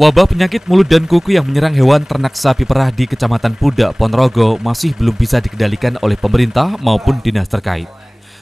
Wabah penyakit mulut dan kuku yang menyerang hewan ternak sapi perah di Kecamatan Pudak, Ponorogo masih belum bisa dikendalikan oleh pemerintah maupun dinas terkait.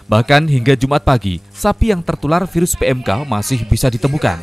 Bahkan hingga Jumat pagi, sapi yang tertular virus PMK masih bisa ditemukan.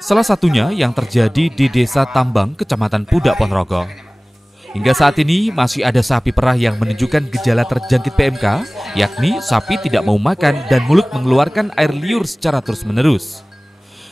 Salah satunya yang terjadi di Desa Tambang, Kecamatan Pudak, Ponorogo. Hingga saat ini masih ada sapi perah yang menunjukkan gejala terjangkit PMK, yakni sapi tidak mau makan dan mulut mengeluarkan air liur secara terus-menerus.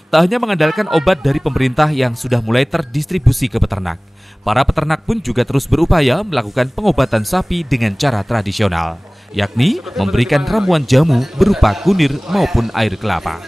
Tak hanya mengandalkan obat dari pemerintah yang sudah mulai terdistribusi ke peternak, para peternak pun juga terus berupaya melakukan pengobatan sapi dengan cara tradisional, yakni memberikan ramuan jamu berupa kunir maupun air kelapa.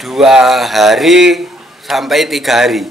Dua hari sampai tiga hari.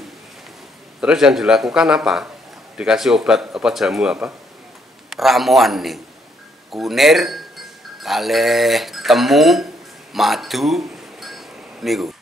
Terus yang dilakukan apa? Dikasih obat apa jamu apa? Ramuan nih. Kunir, kalih temu, madu, niku.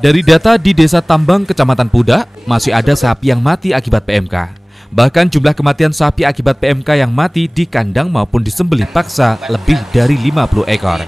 Dari data di Desa Tambang, Kecamatan Pudak, masih ada sapi yang mati akibat PMK. Bahkan jumlah kematian sapi akibat PMK yang mati di kandang maupun disembelih paksa lebih dari 50 ekor.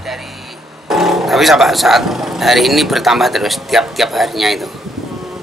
Tapi sampai saat hari ini bertambah terus tiap-tiap harinya itu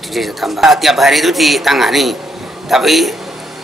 di Desa Tambang. Tiap hari itu ditangani, tapi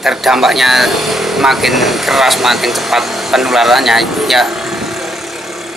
terdampaknya makin keras makin cepat penularannya ya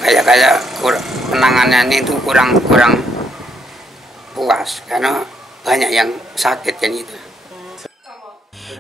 kayak kayak penanganannya itu kurang kurang puas karena banyak yang sakit kan itu.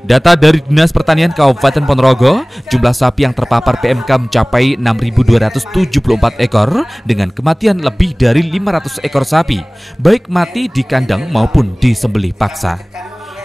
Data dari Dinas Pertanian Kabupaten Ponorogo, jumlah sapi yang terpapar PMK mencapai 6.274 ekor dengan kematian lebih dari 500 ekor sapi, baik mati di kandang maupun disembelih paksa.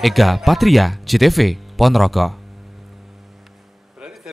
Ega Patria, CTV, Ponorogo.